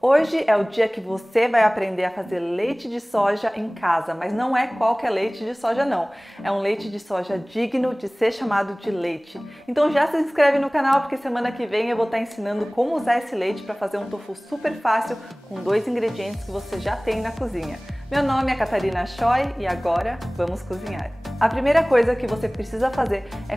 Hoje é o dia que você vai aprender a fazer leite de soja em casa, mas não é qualquer leite de soja não. É um leite de soja digno de ser chamado de leite. Então já se inscreve no canal porque semana que vem eu vou estar ensinando como usar esse leite para fazer um tofu super fácil com dois ingredientes que você já tem na cozinha. Meu nome é Catarina Choi e agora vamos cozinhar. A primeira coisa que você precisa fazer é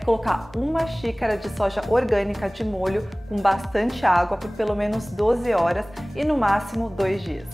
colocar uma xícara de soja orgânica de molho com bastante água por pelo menos 12 horas e no máximo 2 dias.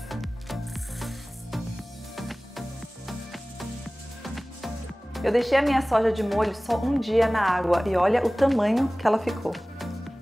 Eu deixei a minha soja de molho só um dia na água e olha o tamanho que ela ficou.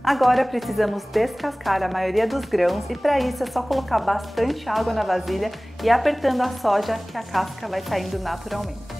Agora precisamos descascar a maioria dos grãos e para isso é só colocar bastante água na vasilha e apertando a soja que a casca vai saindo naturalmente.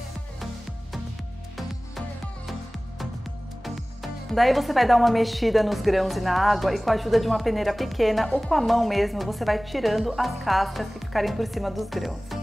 Daí você vai dar uma mexida nos grãos e na água e com a ajuda de uma peneira pequena ou com a mão mesmo, você vai tirando as cascas que ficarem por cima dos grãos.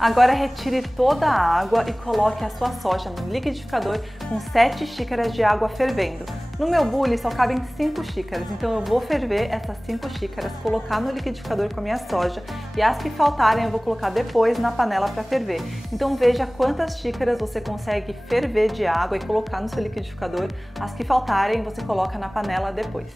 Agora retire toda a água e coloque a sua soja no liquidificador com 7 xícaras de água fervendo. No meu bule só cabem 5 xícaras, então eu vou ferver essas 5 xícaras, colocar no liquidificador com a minha soja e as que faltarem eu vou colocar depois na panela para ferver. Então veja quantas xícaras você consegue ferver de água e colocar no seu liquidificador, as que faltarem você coloca na panela depois.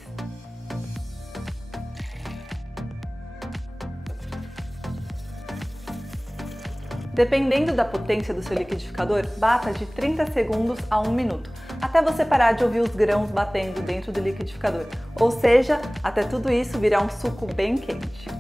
Dependendo da potência do seu liquidificador, bata de 30 segundos a 1 minuto, até você parar de ouvir os grãos batendo dentro do liquidificador, ou seja, até tudo isso virar um suco bem quente.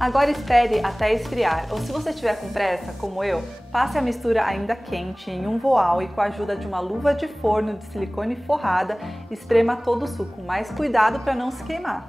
Agora espere até esfriar, ou se você estiver com pressa, como eu, passe a mistura ainda quente em um voal e com a ajuda de uma luva de forno de silicone forrada, esprema todo o suco, mas cuidado para não se queimar.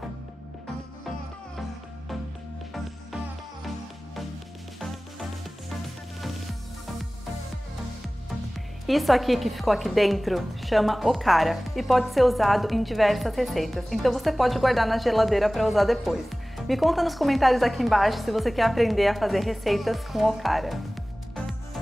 Isso aqui que ficou aqui dentro chama okara e pode ser usado em diversas receitas, então você pode guardar na geladeira para usar depois. Me conta nos comentários aqui embaixo se você quer aprender a fazer receitas com okara.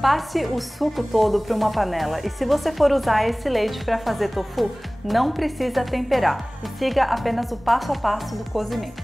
Passe o suco todo para uma panela e se você for usar esse leite para fazer tofu, não precisa temperar e siga apenas o passo a passo do cozimento.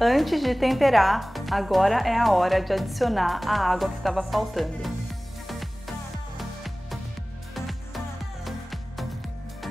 Antes de temperar, agora é a hora de adicionar a água que estava faltando.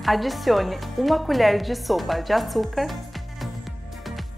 Adicione uma colher de sopa de açúcar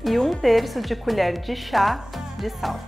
e um terço de colher de chá de sal.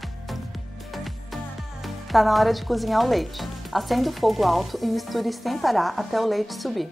Está na hora de cozinhar o leite. Acenda o fogo alto e misture sem parar até o leite subir.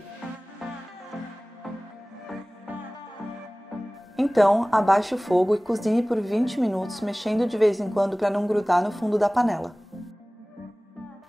Então, abaixe o fogo e cozinhe por 20 minutos, mexendo de vez em quando para não grudar no fundo da panela.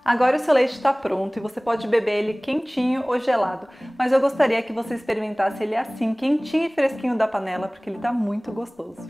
Agora o seu leite está pronto e você pode beber ele quentinho ou gelado, mas eu gostaria que você experimentasse ele assim, quentinho e fresquinho da panela, porque ele está muito gostoso.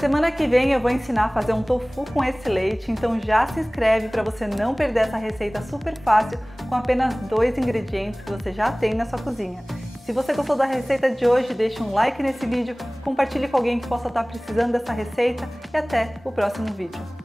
Semana que vem eu vou ensinar a fazer um tofu com esse leite, então já se inscreve para você não perder essa receita super fácil com apenas dois ingredientes que você já tem na sua cozinha. Se você gostou da receita de hoje, deixe um like nesse vídeo, compartilhe com alguém que possa estar precisando dessa receita e até o próximo vídeo.